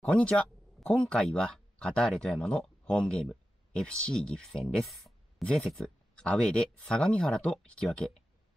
こんにちは。今回は、カターレ富山のホームゲーム、FC 岐阜戦です。前節、アウェーで相模原と引き分け、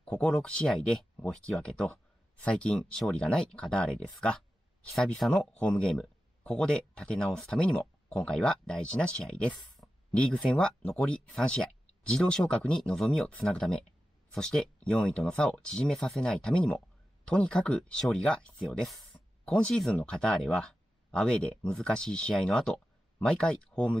ここ6試合で5引き分けと、最近勝利がないカターレですが、久々のホームゲーム、ここで立て直すためにも、今回は大事な試合です。リーグ戦は残り3試合、自動昇格に望みをつなぐため、そして4位との差を縮めさせないためにも、とにかく勝利が必要です。今シーズンのカターレは、アウェーで難しい試合の後、毎回ホーム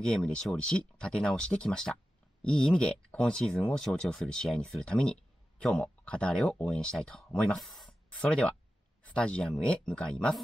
ゲームで勝利し、立て直してきました。いい意味で今シーズンを象徴する試合にするために、今日もカターレを応援したいと思います。それでは、スタジアムへ向かいます。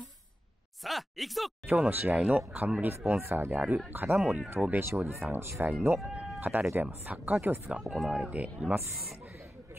さあ行くぞ今日の試合の冠スポンサーである金森東米商事さん主催のカターレ富山サッカー教室が行われています。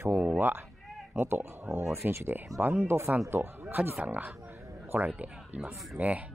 今日は元お選手でバンドさんとカジさんが来られていますね。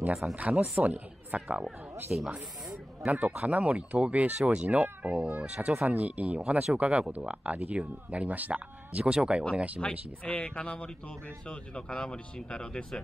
皆さん楽しそうにサッカーをしています。なんと金森東米商事のお社長さんにお話を伺うことがあできるようになりました。自己紹介をお願いしてもよろしいですか、はい、えー、金森東米商事の金森慎太郎です。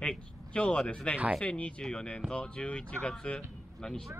えー、今日はですね、はい2024年の11月、何して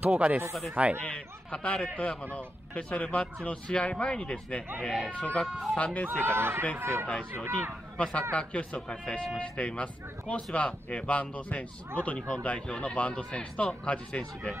10日です10日です。はいえーカターレ富山のスペシャルマッチの試合前にですね、えー小学3年生から6年生を対象に、まあ、サッカー教室を開催しましています。講師は、えーバンド選手、元日本代表のバンド選手とカジ選手で、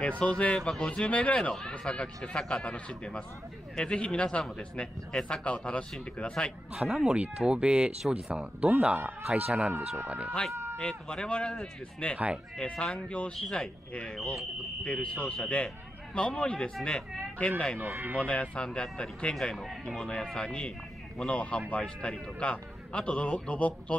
えー総勢、まあ、50名ぐらいのお子さんが来てサッカー楽しんでいます。えーぜひ皆さんもですね、えーサッカーを楽しんでください。金森東米商事さん、どんな会社なんでしょうかねはい。えっ、と、我々はですね、はい。えー産業資材、えーを売っている商社で、まあ、主にですね、県内の鋳物屋さんであったり、県外の鋳物屋さんに物を販売したりとか、あと土土木、ト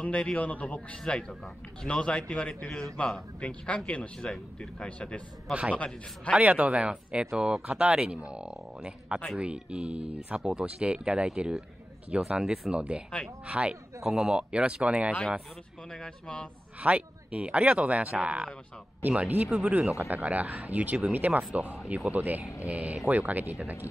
ンネル用の土木資材とか、機能材と言われている、まあ、電気関係の資材を売っている会社です。まあ、そんな感じです。ありがとうごいざいます。えっ、と、カターレにもね、熱い、いいサポートをしていただいている企業さんですので、はい。はい。今後もよろしくお願いします。はい、よろしくお願いします。はい。えーありがとうございましあたした。今、リープブルーの方から YouTube 見てますということで、えー声をかけていただき、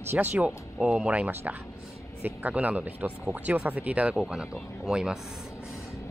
チラシをおもらいました。せっかくなので一つ告知をさせていただこうかなと思います。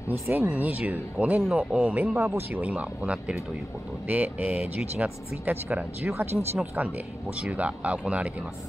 2025年のメンバー募集を今行っているということで、え11月1日から18日の期間で募集が行われています。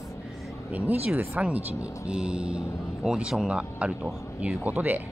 23日に、オーディションがあるということで、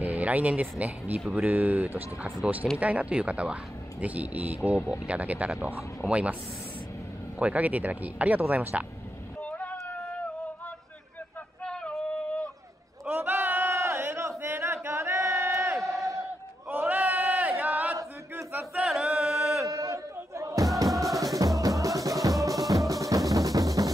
え来年ですね、リープブルーとして活動してみたいなという方は、ぜひご応募いただけたらと思います。声かけていただきありがとうございました。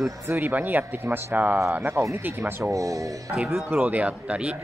グッズ売り場にやってきました。中を見ていきましょう。手袋であったり、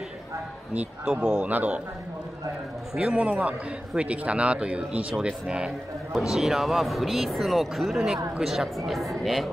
ニット帽など、冬物が増えてきたなという印象ですね。こちらはフリースのクールネックシャツですね。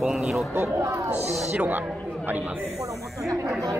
紺色と白があります。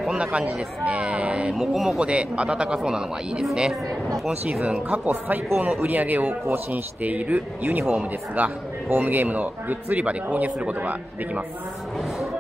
こんな感じですね。モコモコで暖かそうなのがいいですね。今シーズン過去最高の売り上げを更新しているユニフォームですが、ホームゲームのグッズ売り場で購入することができます。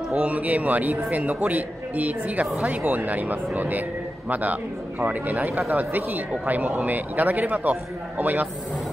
ホームゲームはリーグ戦残り、次が最後になりますので、まだ買われてない方はぜひお買い求めいただければと思います。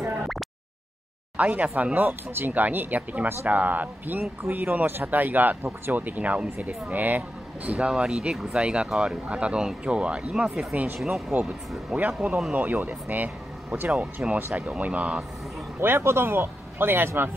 アイナさんのキッチンカーにやってきました。ピンク色の車体が特徴的なお店ですね。日替わりで具材が変わる肩丼。今日は今瀬選手の好物、親子丼のようですね。こちらを注文したいと思います。親子丼をお願いします。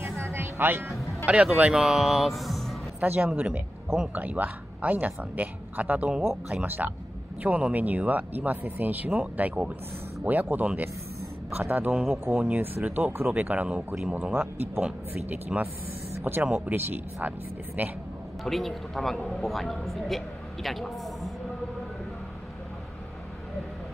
はい。ありがとうございます。スタジアムグルメ、今回はアイナさんで肩丼を買いました。今日のメニューは今瀬選手の大好物、親子丼です。肩丼を購入すると黒部からの贈り物が1本ついてきます。こちらも嬉しいサービスですね。鶏肉と卵をご飯に乗せていただきます。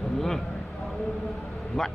うん。うまい。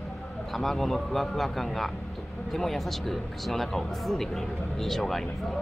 卵のふわふわ感がとっても優しく口の中を包んでくれる印象がありますね。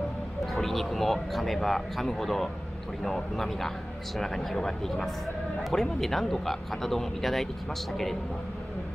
鶏肉も噛めば噛むほど鶏の旨味が口の中に広がっていきます。これまで何度か片丼をいただいてきましたけれども、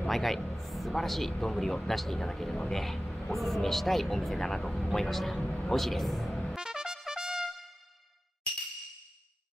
毎回素晴らしい丼を出していただけるので、おすすめしたいお店だなと思いました。美味しいです。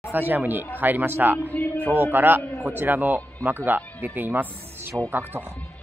スタジアムに入りました。今日からこちらの幕が出ています。昇格と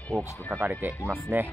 大きく書かれていますね。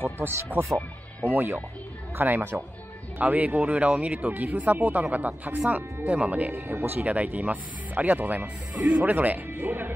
今年こそ思いを叶えましょう。アウェーゴール裏を見ると岐阜サポーターの方たくさん富山までお越しいただいています。ありがとうございます。それぞれ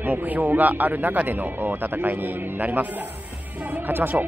目標がある中での戦いになります。勝ちましょう。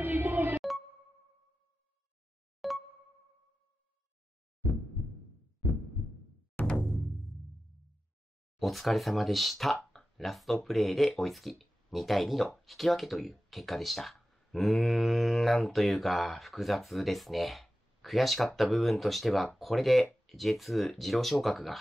お疲れ様でした。ラストプレーで追いつき、2対2の引き分けという結果でした。うーん、なんというか複雑ですね。悔しかった部分としては、これで J2 自動昇格が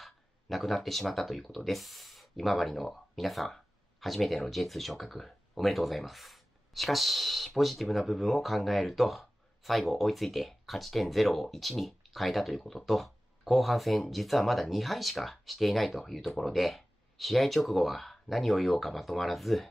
なくなってしまったということです。今治の皆さん、初めての J2 昇格、おめでとうございます。しかし、ポジティブな部分を考えると、最後追いついて勝ち点0を1に変えたということと、後半戦実はまだ2敗しかしていないというところで、試合直後は何を言おうかまとまらず、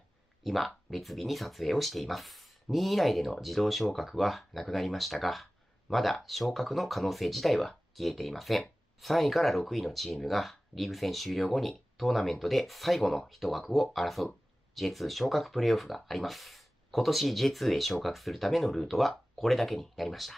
今別日に撮影をしています。2位以内での自動昇格はなくなりましたが、まだ昇格の可能性自体は消えていません。3位から6位のチームがリーグ戦終了後にトーナメントで最後の1枠を争う J2 昇格プレイオフがあります。今年 J2 へ昇格するためのルートはこれだけになりました。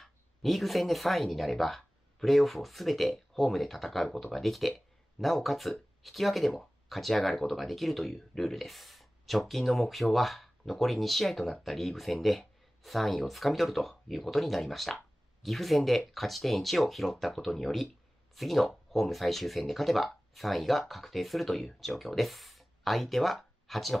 リーグ戦で3位になれば、プレイオフをすべてホームで戦うことができて、なおかつ引き分けでも勝ち上がることができるというルールです。直近の目標は残り2試合となったリーグ戦で3位をつかみ取るということになりました。岐阜戦で勝ち点1を拾ったことにより、次のホーム最終戦で勝てば3位が確定するという状況です。相手は八戸。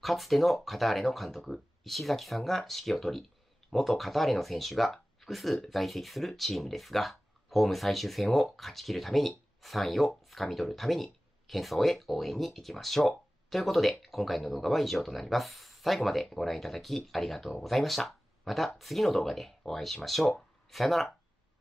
かつてのカターレの監督、石崎さんが指揮を取り、元カターレの選手が複数在籍するチームですが、ホーム最終戦を勝ち切るために、3位を掴み取るために、喧騒へ応援に行きましょう。ということで、今回の動画は以上となります。最後までご覧いただきありがとうございました。また次の動画でお会いしましょう。さよなら。